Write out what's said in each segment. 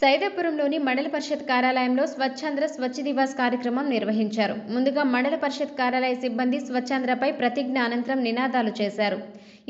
సైదాపురంలోని మండల పరిషత్ కార్యాలయంలో స్వచ్ఛాంధ్ర స్వచ్ఛ దివాస్ కార్యక్రమం నిర్వహించారు. ముందుగా మండల పరిషత్ కార్యాలయ సిబ్బంది స్వచ్ఛాంధ్రపై ప్రతిజ్ఞ అనంతరం నినాదాలు చేశారు.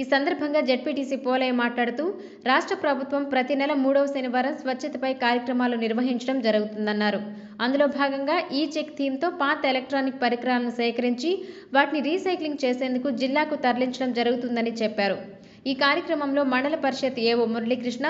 ఈ సందర్భంగా జడ్పీటీసీ పోలయ్య మాట్లాడుతూ రాష్ట్ర ప్రభుత్వం ప్రతి నెల మూడవ శనివారం స్వచ్ఛతపై కార్యక్రమాలు నిర్వహించడం జరుగుతుందన్నారు. అందులో భాగంగా ఈ చెక్ థీమ్తో పాత ఎలక్ట్రానిక్ పరికరాలను సేకరించి వాటిని రీసైక్లింగ్ చేసేందుకు జిల్లాకు తరలించడం జరుగుతుందని చెప్పారు. ఈ కార్యక్రమంలో mandal parishad AO Muralikrishna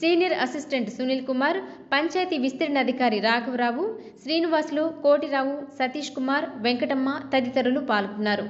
senior assistant Sunil Kumar panchayat విస్తీర్ణ అధికారి రాఘవరావు శ్రీనివాసులు కోటిరావు సతీష్ కుమార్ వెంకటమ్మ తదితరులు పాల్గొన్నారు.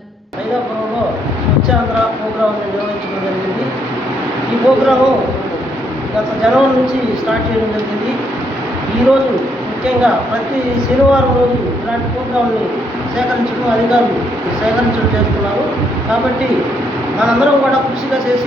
ఈ ప్రోగ్రాము గత జనవరి నుంచి స్టార్ట్ చేయడం జరిగింది. ఈరోజు ముఖ్యంగా ప్రతి శనివారం రోజు ఇలాంటి ప్రోగ్రాంని సేకరించడం అధికారులు సేకరించడం చేస్తున్నారు. కాబట్టి మనందరం కూడా కృషిగా చేసి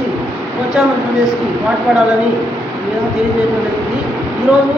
స్వచ్ఛాంధ్రప్రదేశ్కి పాటుపడాలని ఈ విధంగా తెలియజేయడం జరిగింది. ఈరోజు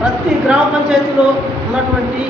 ప్రతి గ్రామ పంచాయతీలో ఉన్నటువంటి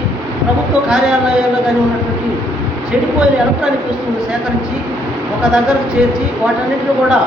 ప్రభుత్వ కార్యాలయాల్లో కానీ ఉన్నటువంటి చెడిపోయిన ఎలక్ట్రానిక్ వస్తువులు సేకరించి ఒక దగ్గరకు చేర్చి వాటన్నిటిని కూడా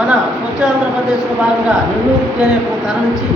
మన స్వచ్ఛ ఆంధ్రప్రదేశ్లో భాగంగా నెల్లూరుకి అనేక తరలించి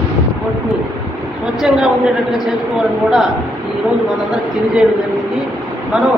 వాటిని స్వచ్ఛంగా ఉండేటట్టుగా చేసుకోవాలని కూడా ఈరోజు మనందరికీ తెలియజేయడం జరిగింది. మనం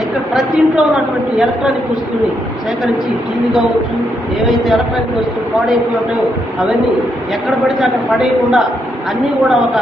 ఎక్కడ ప్రతి ఇంట్లో ఉన్నటువంటి ఎలక్ట్రానిక్ వస్తువుని సేకరించి టీవీ కావచ్చు ఏవైతే ఎలక్ట్రానిక్ వస్తువులు పాడైపోయి ఉంటాయో అవన్నీ ఎక్కడ పడితే అక్కడ పడేయకుండా అన్నీ కూడా ఒక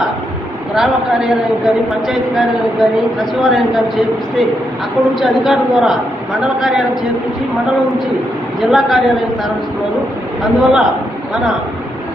గ్రామ కార్యాలయం కానీ పంచాయతీ కార్యాలయం కానీ సచివాలయం కానీ చేర్పిస్తే అక్కడ నుంచి అధికారుల ద్వారా మండల కార్యాలయం చేర్పించి మండలం నుంచి జిల్లా కార్యాలయం ప్రారంభిస్తున్నారు. అందువల్ల మన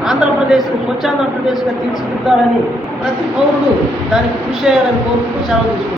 ఆంధ్రప్రదేశ్ను స్వచ్ఛాంధ్రప్రదేశ్గా తీర్చిదిద్దాలని ప్రతి పౌరుడు దానికి కృషి చేయాలని కోరుకుంటూ సెలవు తీసుకుంటున్నాను